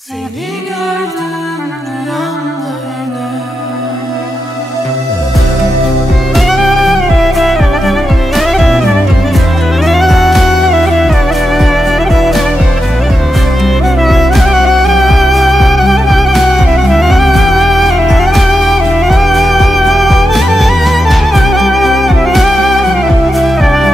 Seni gördüm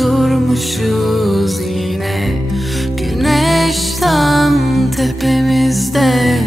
Oturmuşuz yine. Güneş tam tepemizde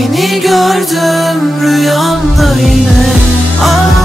Seni gördüm rüyamda yine. Aa,